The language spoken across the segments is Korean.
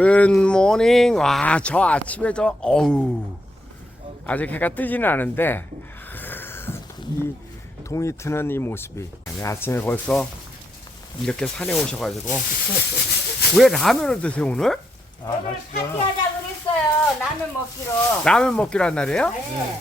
굿모닝. 와, 저 아침에 저 어우. 아직 해가 뜨지는 않은데 이 동이 트는 이 모습이 네, 아침에 벌써 이렇게 산에 오셔가지고 왜 라면을 드세요 오늘? 오늘 파티하자 그랬어요. 라면 먹기로. 라면 먹기로 한 날이에요? 네.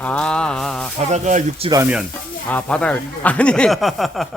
아, 바다가 육지라면. 아, 아 바다 아니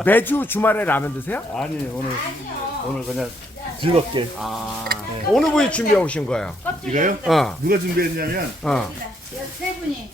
매주 주말에 라면 드세요? 아니 오늘 오늘 그냥 즐겁게. 아 어느 분이 준비해 오신 거예요? 이거요? 어, 누가 준비했냐면 어. 세 분이.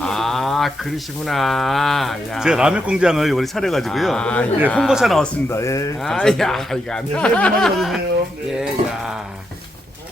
아 그러시구나. 야. 제가 라면 공장을 이번에 차려가지고요. 아, 예, 야. 홍보차 나왔습니다. 예, 감사합니다. 아야 이거 안 예, 새해 복 많이 받으세요. 네. 예, 야.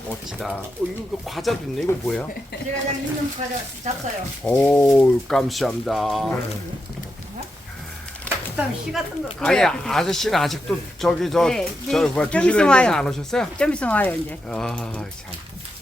멋지다. 어, 이거, 이거 과자도 있네. 이거 뭐예요? 제가 그냥 있는 과자 잡어요. 오, 감사합니다. 그다음 씨 같은 거. 아니, 아저씨는 아직도 저기 저, 네, 저, 네, 뭐야, 좀 뉴질랜드에서 있으면 와요. 안 오셨어요? 좀 있으면 와요 이제. 아, 참.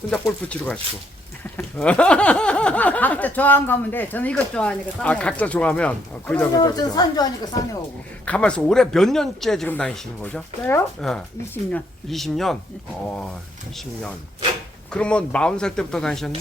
혼자 골프 치러 가시고. 각자 좋아하는 거 하면 돼. 저는 이거 좋아하니까 싸네. 아, 각자 좋아하면. 어, 그죠. 그죠, 저는 그죠. 산 좋아하니까 산에 오고. 가만있어. 올해 몇 년째 지금 다니시는 거죠? 저요? 예. 20년. 20년? 어, 20년. 그러면 40살 때부터 다니셨네?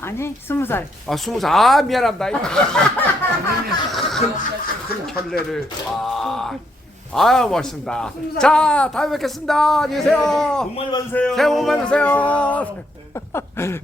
아니 20살. 아, 스무 살. 아, 미안합니다. 큰, 큰 결례를. 아, 아유, 멋있습니다. 자, 다음에 뵙겠습니다. 안녕히 계세요. 복 많이 받으세요. 새해 복 받으세요.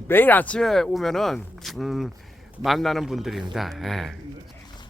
매일 아침에 오면은, 음, 만나는 분들입니다. 예.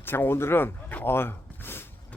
제가 오늘은, 어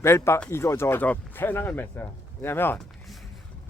매일 밤, 이거, 저, 저, 배낭을 맸어요. 왜냐면,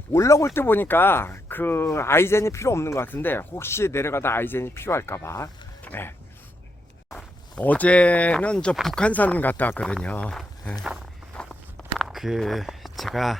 올라올 때 보니까 그 아이젠이 필요 없는 것 같은데 혹시 내려가다 아이젠이 필요할까봐 네. 어제는 저 북한산 갔다 왔거든요 네. 그 제가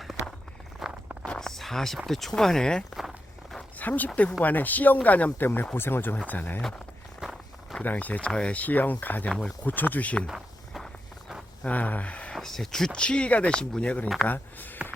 40대 초반에 30대 후반에 C형 간염 때문에 고생을 좀 했잖아요 그 당시에 저의 C형 간염을 고쳐주신 아, 제 주치의가 되신 분이에요 그러니까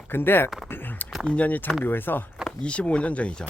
근데 인연이 참 묘해서 25년 전이죠.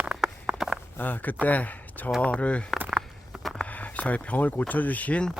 아, 그때 저를 아, 저의 병을 고쳐주신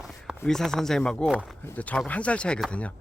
의사 선생님하고 저하고 한 살 차이거든요.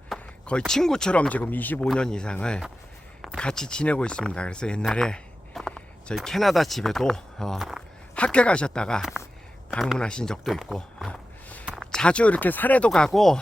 거의 친구처럼 지금 25년 이상을 같이 지내고 있습니다. 그래서 옛날에 저희 캐나다 집에도 어, 학교 가셨다가 방문하신 적도 있고 어, 자주 이렇게 산에도 가고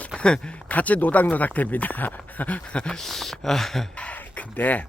같이 노닥노닥 됩니다. 아, 근데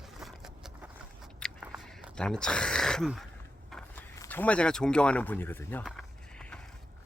나는 참 정말 제가 존경하는 분이거든요.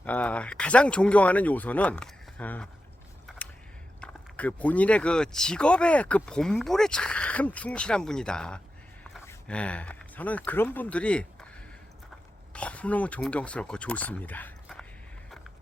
아, 가장 존경하는 요소는 아, 그 본인의 그 직업의 그 본분에 참 충실한 분이다. 예, 저는 그런 분들이 너무너무 존경스럽고 좋습니다.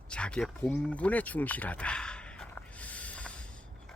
자기의 본분에 충실하다.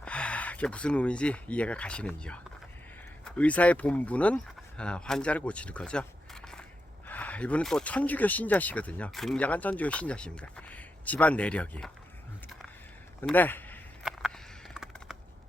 하, 그게 무슨 의미인지 이해가 가시는지요? 의사의 본분은 아, 환자를 고치는 거죠. 하, 이분은 또 천주교 신자시거든요. 굉장한 천주교 신자십니다. 집안 내력이. 근데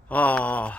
어,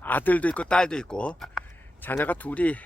아들도 있고 딸도 있고 자녀가 둘이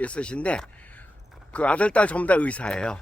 있으신데 그 아들 딸 전부 다 의사예요.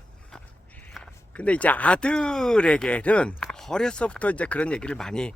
근데 이제 아들에게는 어려서부터 이제 그런 얘기를 많이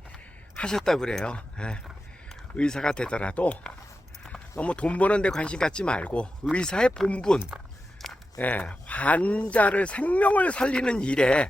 하셨다고 그래요. 예. 의사가 되더라도 너무 돈 버는 데 관심 갖지 말고 의사의 본분, 예, 환자를 생명을 살리는 일에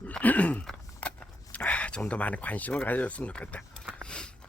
아, 좀더 많은 관심을 가져줬으면 좋겠다.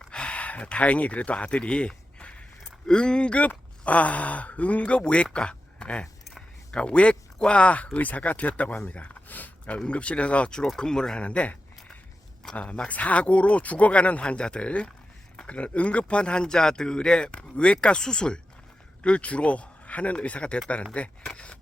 하, 다행히 그래도 아들이 응급 아 응급 외과, 예, 그러니까 외과 의사가 되었다고 합니다. 어, 응급실에서 주로 근무를 하는데 어, 막 사고로 죽어가는 환자들 그런 응급한 환자들의 외과 수술을 주로 하는 의사가 됐다는데 어,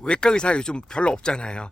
외과 의사 요즘 별로 없잖아요.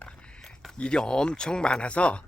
일이 엄청 많아서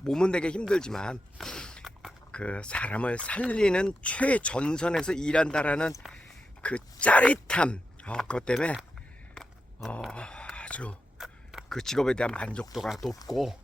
몸은 되게 힘들지만 그 사람을 살리는 최전선에서 일한다라는 그 짜릿함 어, 그것 때문에 어, 아주 그 직업에 대한 만족도가 높고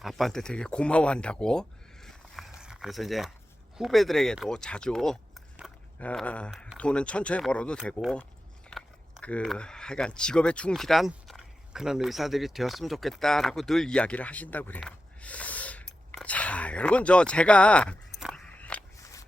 아빠한테 되게 고마워한다고 그래서 이제 후배들에게도 자주 어, 돈은 천천히 벌어도 되고 그 하여간 직업에 충실한 그런 의사들이 되었으면 좋겠다라고 늘 이야기를 하신다고 그래요. 자, 여러분 저 제가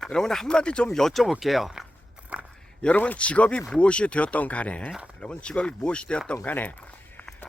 여러분 한마디 좀 여쭤볼게요. 여러분 직업이 무엇이 되었던 간에 여러분 직업이 무엇이 되었던 간에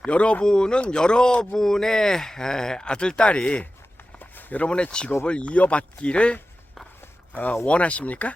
여러분은 여러분의 에, 아들 딸이 여러분의 직업을 이어받기를 어, 원하십니까?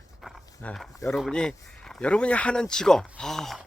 아, 여러분이 여러분이 하는 직업 아,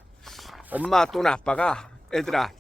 엄마 또는 아빠가 애들아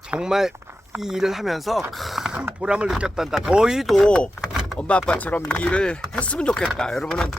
정말 이 일을 하면서 큰 보람을 느꼈단다. 너희도 엄마 아빠처럼 이 일을 했으면 좋겠다. 여러분은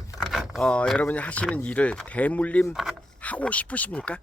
어, 여러분이 하시는 일을 대물림 하고 싶으십니까?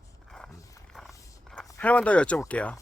음. 하나만 더 여쭤볼게요.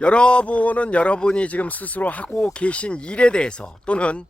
여러분은 여러분이 지금 스스로 하고 계신 일에 대해서 또는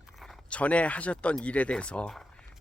전에 하셨던 일에 대해서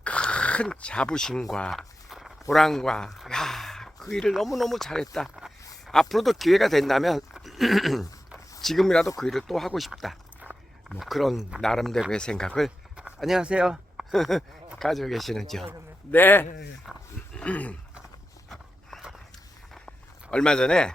큰 자부심과 보람과 야, 그 일을 너무너무 잘했다. 앞으로도 기회가 된다면 지금이라도 그 일을 또 하고 싶다. 뭐 그런 나름대로의 생각을 안녕하세요. 가지고 계시는지요? 네. 얼마 전에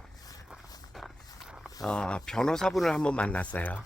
어, 변호사분을 한번 만났어요.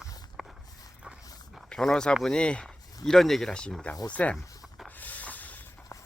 변호사분이 이런 얘기를 하십니다. 오쌤,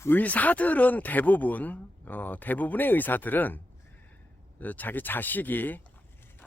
의사들은 대부분 어, 대부분의 의사들은 어, 자기 자식이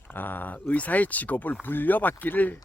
아, 의사의 직업을 물려받기를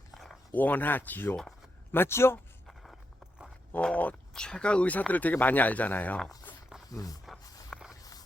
원하지요. 맞지요? 어, 제가 의사들을 되게 많이 알잖아요. 음.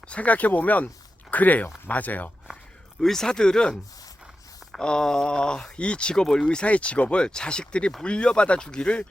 생각해 보면 그래요. 맞아요. 의사들은 어, 이 직업을 의사의 직업을 자식들이 물려받아 주기를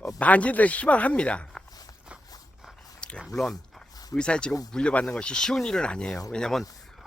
어, 많이들 희망합니다. 네, 물론 의사의 직업을 물려받는 것이 쉬운 일은 아니에요. 왜냐하면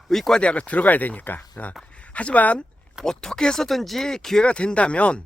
의과대학을 들어가야 되니까. 어, 하지만 어떻게 해서든지 기회가 된다면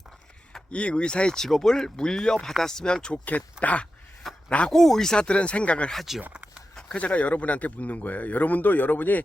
이 의사의 직업을 물려받았으면 좋겠다라고 의사들은 생각을 하지요. 그래서 제가 여러분한테 묻는 거예요. 여러분도 여러분이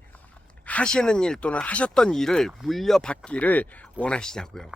하시는 일 또는 하셨던 일을 물려받기를 원하시냐고요.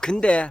근데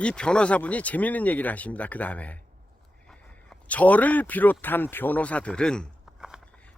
이 변호사분이 재밌는 얘기를 하십니다. 그 다음에 저를 비롯한 변호사들은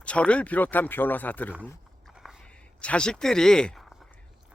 저를 비롯한 변호사들은 자식들이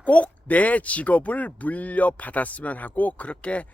꼭 내 직업을 물려받았으면 하고 그렇게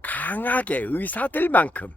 강하게 의사들만큼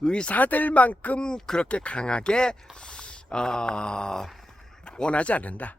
의사들만큼 그렇게 강하게 어, 원하지 않는다.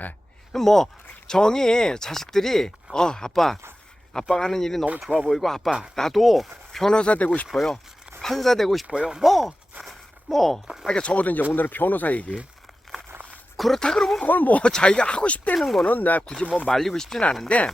예. 뭐 정이 자식들이 어 아빠 아빠가 하는 일이 너무 좋아 보이고 아빠 나도 변호사 되고 싶어요. 판사 되고 싶어요. 뭐 뭐, 아, 그러니까 적어도 이제 오늘은 변호사 얘기. 그렇다 그러면 그건 뭐 자기가 하고 싶다는 거는 나 굳이 뭐 말리고 싶진 않은데,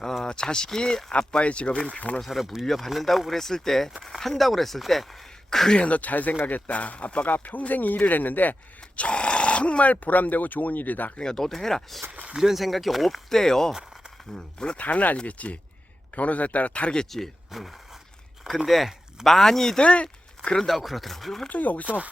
어, 자식이 아빠의 직업인 변호사를 물려받는다고 그랬을 때, 한다고 그랬을 때, 그래, 너 잘 생각했다. 아빠가 평생 이 일을 했는데, 정말 보람되고 좋은 일이다. 그러니까 너도 해라. 이런 생각이 없대요. 음, 물론 다는 아니겠지. 변호사에 따라 다르겠지. 음. 근데 많이들 그런다고 그러더라고요. 갑자기 여기서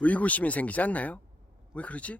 의구심이 생기지 않나요? 왜 그러지?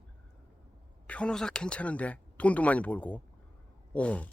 변호사 괜찮은데 돈도 많이 벌고. 어.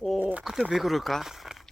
어, 그때 왜 그럴까?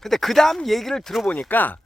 근데 그 다음 얘기를 들어보니까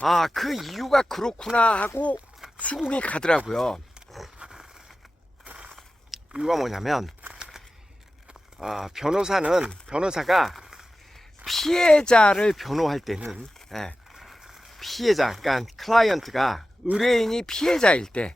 아, 그 이유가 그렇구나 하고 수긍이 가더라고요. 이유가 뭐냐면 아, 변호사는 변호사가 피해자를 변호할 때는 예, 피해자, 그러니까 클라이언트가 의뢰인이 피해자일 때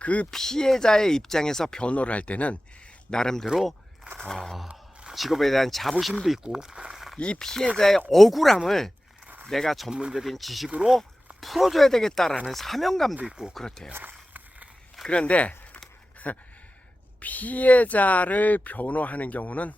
그 피해자의 입장에서 변호를 할 때는 나름대로 어, 직업에 대한 자부심도 있고 이 피해자의 억울함을 내가 전문적인 지식으로 풀어줘야 되겠다라는 사명감도 있고 그렇대요. 그런데 피해자를 변호하는 경우는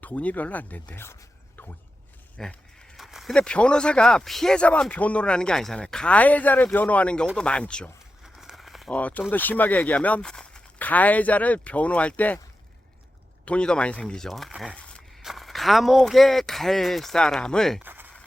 돈이 별로 안 된대요. 돈이. 예. 근데 변호사가 피해자만 변호를 하는 게 아니잖아요. 가해자를 변호하는 경우도 많죠. 어, 좀 더 심하게 얘기하면 가해자를 변호할 때 돈이 더 많이 생기죠. 예. 감옥에 갈 사람을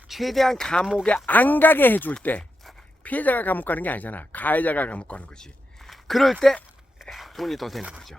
최대한 감옥에 안 가게 해줄 때 피해자가 감옥 가는 게 아니잖아. 가해자가 감옥 가는 거지. 그럴 때 돈이 더 되는 거죠.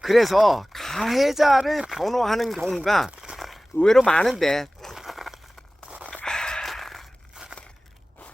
그래서 가해자를 변호하는 경우가 의외로 많은데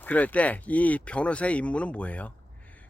그럴 때 이 변호사의 임무는 뭐예요?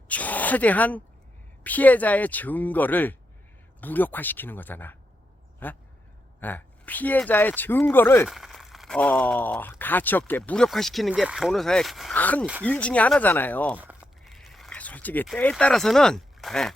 최대한 피해자의 증거를 무력화시키는 거잖아. 에? 에, 피해자의 증거를 어, 가치 없게 무력화시키는 게 변호사의 큰 일 중에 하나잖아요. 솔직히 때에 따라서는 예,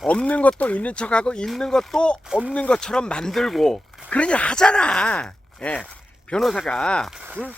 없는 것도 있는 척하고 있는 것도 없는 것처럼 만들고 그런 일 하잖아. 예, 변호사가 응?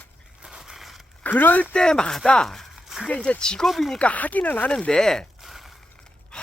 그럴 때마다 그게 이제 직업이니까 하기는 하는데 하,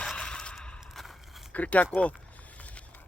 그렇게 하고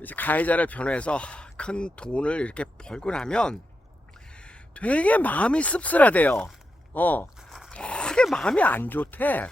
이제 가해자를 변호해서 큰 돈을 이렇게 벌고 나면 되게 마음이 씁쓸하대요. 어, 되게 마음이 안 좋대.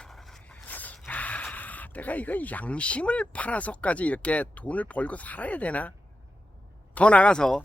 야, 내가 이거 양심을 팔아서까지 이렇게 돈을 벌고 살아야 되나? 더 나가서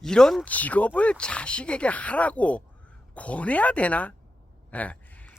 이런 직업을 자식에게 하라고 권해야 되나? 예,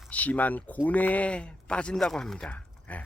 심한 고뇌에 빠진다고 합니다. 예.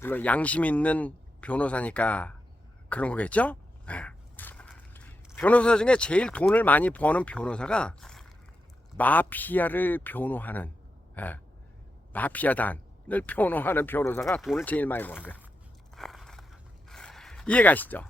물론 양심 있는 변호사니까 그런 거겠죠? 예. 변호사 중에 제일 돈을 많이 버는 변호사가 마피아를 변호하는 예, 마피아단 을 변호하는 변호사가 돈을 제일 많이 거예요. 이해가시죠?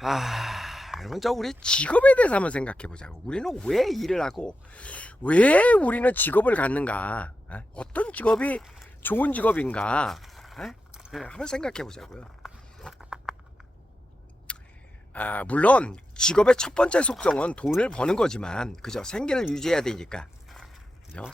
아, 여러분 저 우리 직업에 대해서 한번 생각해 보자고. 우리는 왜 일을 하고 왜 우리는 직업을 갖는가? 예? 어떤 직업이 좋은 직업인가? 예? 예, 한번 생각해 보자고요. 아, 물론 직업의 첫 번째 속성은 돈을 버는 거지만 그죠 생계를 유지해야 되니까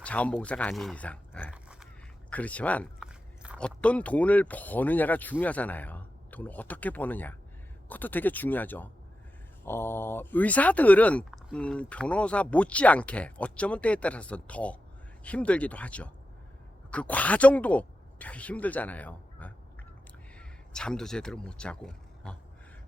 자원봉사가 아닌 이상 예. 그렇지만 어떤 돈을 버느냐가 중요하잖아요 돈을 어떻게 버느냐 그것도 되게 중요하죠 어, 의사들은 음, 변호사 못지않게 어쩌면 때에 따라서 더 힘들기도 하죠 그 과정도 되게 힘들잖아요 어? 잠도 제대로 못 자고 어?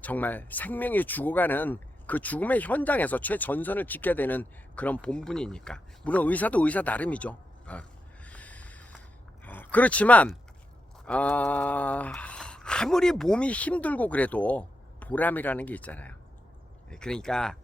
정말 생명이 죽어가는 그 죽음의 현장에서 최전선을 지켜야 되는 그런 본분이니까 물론 의사도 의사 나름이죠. 어. 어, 그렇지만 아, 아무리 몸이 힘들고 그래도 보람이라는 게 있잖아요. 네, 그러니까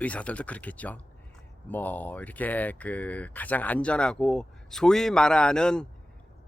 의사들도 그렇겠죠. 뭐 이렇게 그 가장 안전하고 소위 말하는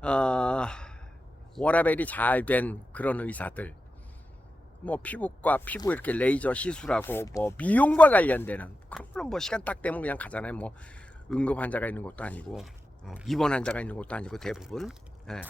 어, 워라벨이 잘 된 그런 의사들 뭐 피부과 피부 이렇게 레이저 시술하고 뭐 미용과 관련되는 그런 뭐 시간 딱 되면 그냥 가잖아요. 뭐 응급 환자가 있는 것도 아니고 어, 입원 환자가 있는 것도 아니고 대부분 예.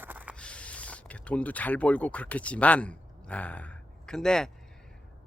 돈도 잘 벌고 그렇겠지만 아 근데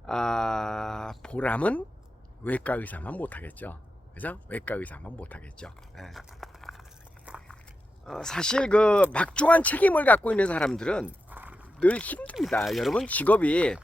아 보람은 외과 의사만 못하겠죠. 그죠? 외과 의사만 못하겠죠. 예. 어, 사실 그 막중한 책임을 갖고 있는 사람들은 늘 힘듭니다. 여러분 직업이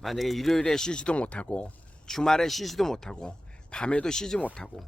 만약에 일요일에 쉬지도 못하고 주말에 쉬지도 못하고 밤에도 쉬지 못하고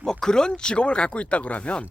뭐 그런 직업을 갖고 있다 그러면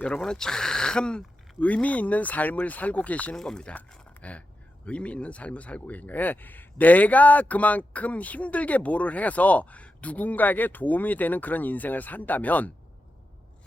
여러분은 참 의미 있는 삶을 살고 계시는 겁니다. 예, 의미 있는 삶을 살고 계신 거예요. 예, 내가 그만큼 힘들게 뭐를 해서 누군가에게 도움이 되는 그런 인생을 산다면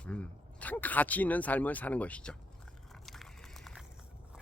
음, 참 가치 있는 삶을 사는 것이죠.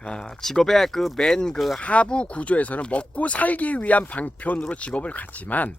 아, 직업의 그 맨그 하부 구조에서는 먹고 살기 위한 방편으로 직업을 갖지만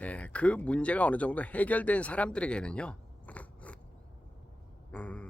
예, 그 문제가 어느 정도 해결된 사람들에게는요 음,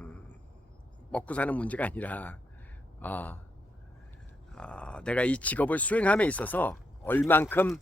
먹고 사는 문제가 아니라 아, 아, 내가 이 직업을 수행함에 있어서 얼만큼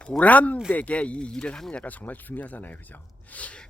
보람되게 이 일을 하느냐가 정말 중요하잖아요 그죠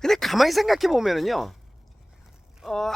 근데 가만히 생각해 보면은요 어,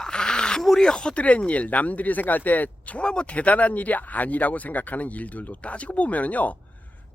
아무리 허드렛 일, 남들이 생각할 때 정말 뭐 대단한 일이 아니라고 생각하는 일들도 따지고 보면은요,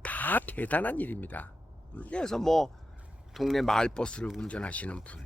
다 대단한 일입니다. 그래서 뭐, 동네 마을버스를 운전하시는 분,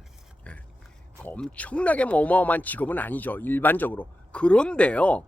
엄청나게 뭐 어마어마한 직업은 아니죠, 일반적으로. 그런데요,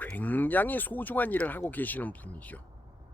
굉장히 소중한 일을 하고 계시는 분이죠.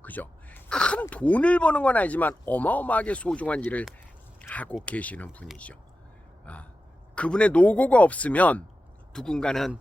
그죠? 큰 돈을 버는 건 아니지만 어마어마하게 소중한 일을 하고 계시는 분이죠. 아. 그분의 노고가 없으면 누군가는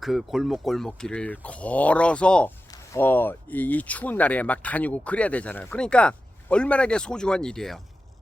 그 골목골목길을 걸어서 어, 이, 이 추운 날에 막 다니고 그래야 되잖아요. 그러니까 얼마나 게 소중한 일이에요.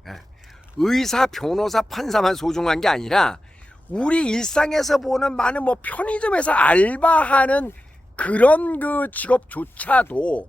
예. 의사, 변호사, 판사만 소중한 게 아니라 우리 일상에서 보는 많은 뭐 편의점에서 알바하는 그런 그 직업조차도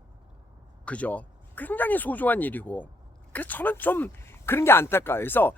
그죠? 굉장히 소중한 일이고 그래서 저는 좀 그런 게 안타까워요. 그래서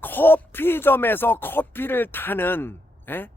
커피점에서 커피를 타는 예?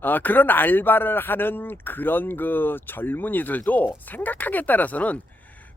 어, 그런 알바를 하는 그런 그 젊은이들도 생각하기에 따라서는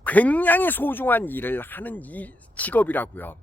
굉장히 소중한 일을 하는 이 직업이라고요.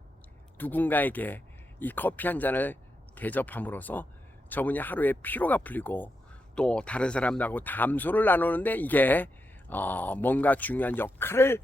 누군가에게 이 커피 한 잔을 대접함으로써 저분이 하루에 피로가 풀리고 또 다른 사람하고 담소를 나누는데 이게 어, 뭔가 중요한 역할을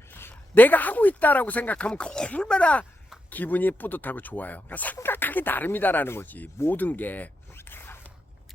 내가 하고 있다라고 생각하면 그 얼마나 기분이 뿌듯하고 좋아요. 그러니까 생각하기 나름이다라는 거지 모든 게.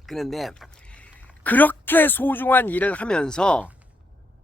그런데 그렇게 소중한 일을 하면서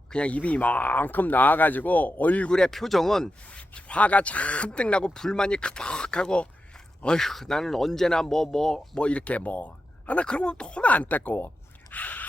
그냥 입이 이만큼 나와가지고 얼굴의 표정은 화가 잔뜩 나고 불만이 가득하고 어휴 나는 언제나 뭐뭐뭐 이렇게 뭐 아, 나 그런 거 너무 안타까워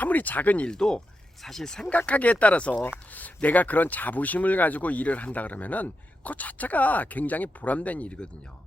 아무리 작은 일도 사실 생각하기에 따라서 내가 그런 자부심을 가지고 일을 한다 그러면은 그 자체가 굉장히 보람된 일이거든요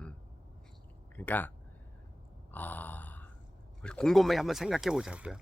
음. 그러니까 아 우리 곰곰이 한번 생각해 보자고요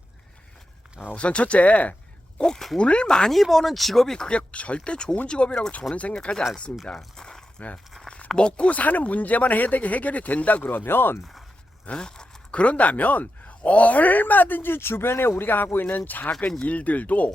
아, 우선 첫째 꼭 돈을 많이 버는 직업이 그게 절대 좋은 직업이라고 저는 생각하지 않습니다. 예. 먹고 사는 문제만 해결- 해결이 된다 그러면 예? 그런다면 얼마든지 주변에 우리가 하고 있는 작은 일들도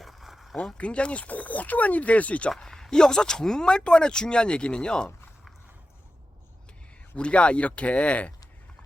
어? 굉장히 소중한 일이 될 수 있죠. 이 여기서 정말 또 하나 중요한 얘기는요. 우리가 이렇게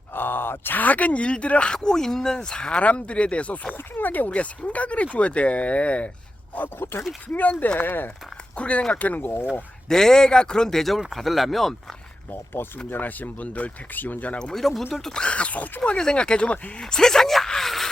어, 작은 일들을 하고 있는 사람들에 대해서 소중하게 우리가 생각을 해줘야 돼. 아, 그거 되게 중요한데. 그렇게 생각하는 거. 내가 그런 대접을 받으려면, 뭐, 버스 운전하신 분들, 택시 운전하고, 뭐, 이런 분들도 다 소중하게 생각해 주면 세상이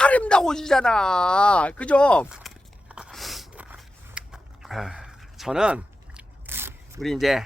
아름다워지잖아. 그죠? 아, 저는, 우리 이제,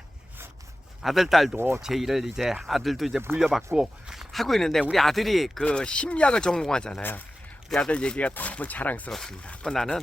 아들, 딸도 제 일을 이제, 아들도 이제 물려받고, 하고 있는데 우리 아들이 그 심리학을 전공하잖아요. 우리 아들 얘기가 너무 자랑스럽습니다. 또 나는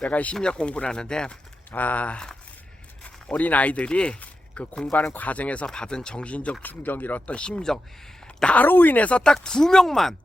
내가 심리학 공부를 하는데 아 어린 아이들이 그 공부하는 과정에서 받은 정신적 충격이나 어떤 심정 나로 인해서 딱 두 명만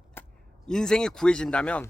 인생이 구해진다면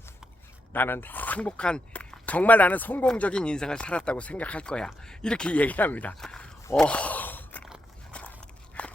나는 행복한 정말 나는 성공적인 인생을 살았다고 생각할 거야. 이렇게 얘기를 합니다. 어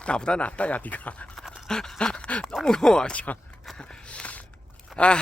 나보다 낫다 야 네가. 너무 고마워죠. 아,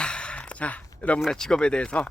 자, 여러분의 직업에 대해서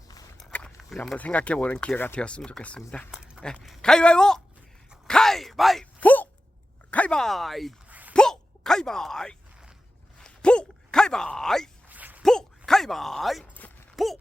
우리 한번 생각해 보는 기회가 되었으면 좋겠습니다. 예, 가위바위보! 가위바위보! 가위바위보! 가위바위보! 가위바위보! 가위바위보!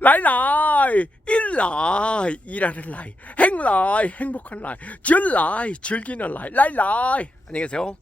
라이 라이 일라이 일하는 라이 행라이 행복한 라이 즐라이 즐기는 라이 라이 라이 안녕히 계세요